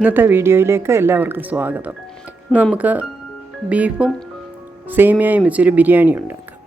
ഇന്നത്തെ വീഡിയോയിലേക്ക് എല്ലാവർക്കും സ്വാഗതം. ഇന്ന് നമുക്ക് ബീഫും സേമിയയും വെച്ചൊരു ബിരിയാണി ഉണ്ടാക്കാം.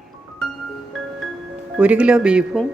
ഒരു കിലോ ബീഫും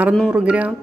അറുന്നൂറ് ഗ്രാം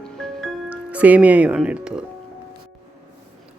സേമിയയുമാണ് എടുത്തത്.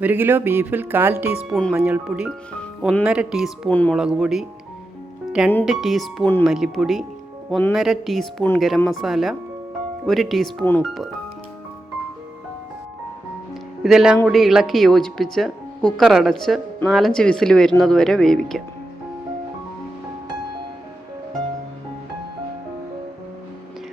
ഒരു കിലോ ബീഫിൽ കാൽ ടീസ്പൂൺ മഞ്ഞൾപ്പൊടി ഒന്നര ടീസ്പൂൺ മുളക് പൊടി രണ്ട് ടീസ്പൂൺ മല്ലിപ്പൊടി ഒന്നര ടീസ്പൂൺ ഗരം മസാല ഒരു ടീസ്പൂൺ ഉപ്പ്. ഇതെല്ലാം കൂടി ഇളക്കി യോജിപ്പിച്ച് കുക്കർ അടച്ച് നാലഞ്ച് വിസിൽ വരുന്നത് വരെ വേവിക്കാം.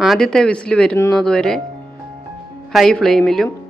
ആദ്യത്തെ വിസിൽ വരുന്നത് വരെ ഹൈ ഫ്ലെയിമിലും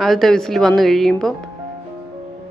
ആദ്യത്തെ വിസിൽ വന്നു കഴിയുമ്പോൾ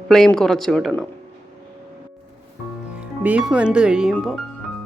ഫ്ലെയിം കുറച്ച് വിടണം. ബീഫ് വെന്ത് കഴിയുമ്പോൾ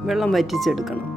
വെള്ളം വറ്റിച്ചെടുക്കണം.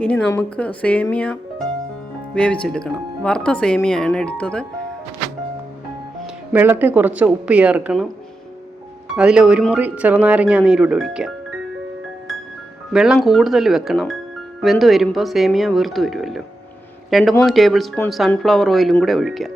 ഇനി നമുക്ക് സേമിയ വേവിച്ചെടുക്കണം. വറുത്ത സേമിയയാണ് എടുത്തത്. വെള്ളത്തിൽ കുറച്ച് ഉപ്പ് ചേർക്കണം. അതിൽ ഒരു മുറി ചെറുനാരങ്ങ നീരൂടെ ഒഴിക്കുക വെള്ളം കൂടുതൽ വെക്കണം. വെന്ത് വരുമ്പോൾ സേമിയ വീർത്ത് വരുമല്ലോ. രണ്ട് മൂന്ന് ടേബിൾ സ്പൂൺ സൺഫ്ലവർ ഓയിലും കൂടെ ഒഴിക്കുക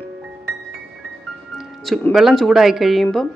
വെള്ളം ചൂടായി കഴിയുമ്പം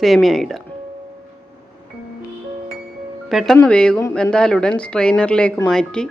സേമിയ ഇടാം. പെട്ടെന്ന് വേഗം വെന്താലുടൻ സ്ട്രെയിനറിലേക്ക് മാറ്റി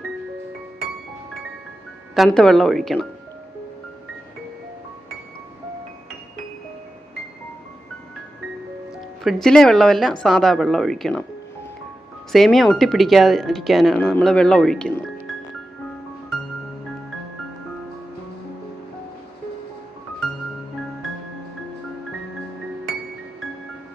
തണുത്ത വെള്ളം ഒഴിക്കണം. ഫ്രിഡ്ജിലെ വെള്ളമല്ല സാദാ വെള്ളം ഒഴിക്കണം. സേമിയ ഒട്ടിപ്പിടിക്കാതിരിക്കാനാണ് നമ്മൾ വെള്ളം ഒഴിക്കുന്നത്.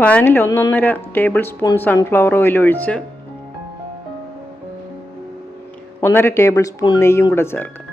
പാനിൽ ഒന്നൊന്നര ടേബിൾ സ്പൂൺ സൺഫ്ലവർ ഓയിൽ ഒഴിച്ച് ഒന്നര ടേബിൾ സ്പൂൺ നെയ്യും കൂടെ ചേർക്കാം.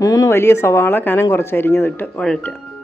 മൂന്ന് വലിയ സവാള കനം കുറച്ച് അരിഞ്ഞതിട്ട് വഴറ്റുക.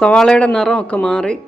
സവാളയുടെ നിറമൊക്കെ മാറി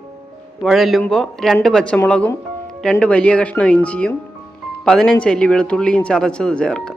വഴലുമ്പോൾ രണ്ട് പച്ചമുളകും രണ്ട് വലിയ കഷ്ണം ഇഞ്ചിയും പതിനഞ്ച് അല്ലി വെളുത്തുള്ളിയും ചതച്ചത് ചേർക്കുക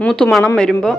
മൂത്ത് മണം വരുമ്പോൾ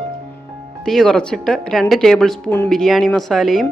തീ കുറച്ചിട്ട് രണ്ട് ടേബിൾ സ്പൂൺ ബിരിയാണി മസാലയും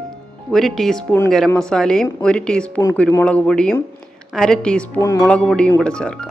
ഒരു ടീസ്പൂൺ ഗരം മസാലയും ഒരു ടീസ്പൂൺ കുരുമുളക് പൊടിയും അര ടീസ്പൂൺ മുളക് പൊടിയും കൂടെ ചേർക്കാം.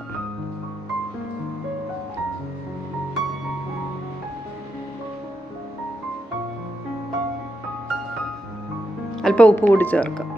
അല്പം ഉപ്പ് കൂടി ചേർക്കാം.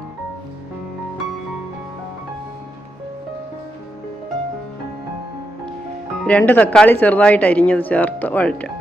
രണ്ട് തക്കാളി ചെറുതായിട്ട് അരിഞ്ഞത് ചേർത്ത് വഴറ്റാം.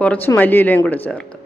കുറച്ച് മല്ലിയിലയും കൂടെ ചേർക്കാം.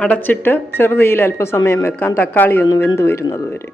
അടച്ചിട്ട് ചെറുതീയിൽ അല്പസമയം വെക്കാൻ തക്കാളി ഒന്ന് വെന്ത് വരുന്നത് വരെ.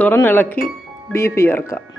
തുറന്നിളക്കി ബീഫ് ചേർക്കാം.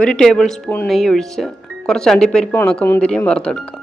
ഒരു ടേബിൾ സ്പൂൺ നെയ്യ് ഒഴിച്ച് കുറച്ച് അണ്ടിപ്പരിപ്പും ഉണക്കമുന്തിരിയും വറുത്തെടുക്കാം.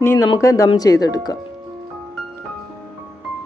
ഇനി നമുക്ക് ദം ചെയ്തെടുക്കാം.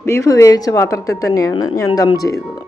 ബീഫ് വേവിച്ച പാത്രത്തിൽ തന്നെയാണ് ഞാൻ ദം ചെയ്തത്.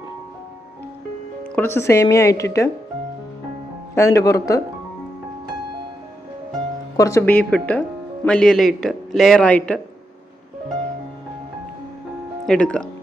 കുറച്ച് സേമിയ ഇട്ടിട്ട് അതിന്റെ പുറത്ത് കുറച്ച് ബീഫ് ഇട്ട് മല്ലിയില ഇട്ട് ലെയറായിട്ട് എടുക്കുക.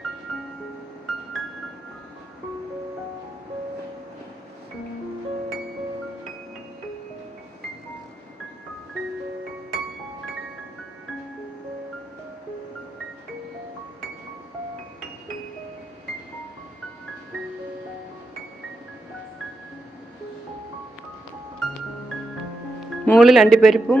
മുകളിൽ അണ്ടിപ്പരിപ്പും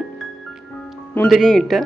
മുന്തിരിയും ഇട്ട്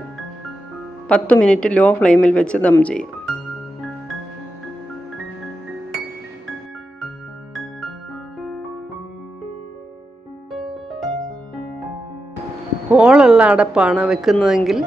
പത്ത് മിനിറ്റ് ലോ ഫ്ലെയിമിൽ വെച്ച് ദം ചെയ്യും. ഹോളുള്ള അടപ്പാണ് വെക്കുന്നതെങ്കിൽ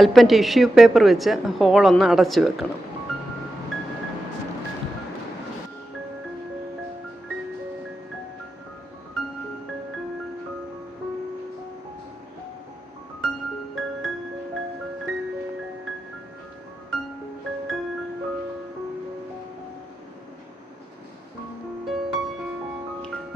അല്പം ടിഷ്യൂ പേപ്പർ വെച്ച് ഹോളൊന്ന് അടച്ചു വെക്കണം.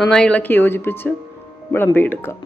നന്നായി ഇളക്കി യോജിപ്പിച്ച് വിളമ്പിയെടുക്കാം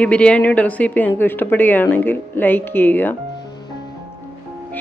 ഈ ബിരിയാണിയുടെ റെസിപ്പി നിങ്ങൾക്ക് ഇഷ്ടപ്പെടുകയാണെങ്കിൽ ലൈക്ക് ചെയ്യുക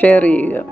ഷെയർ ചെയ്യുക.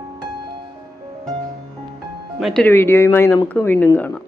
മറ്റൊരു വീഡിയോയുമായി നമുക്ക് വീണ്ടും കാണാം.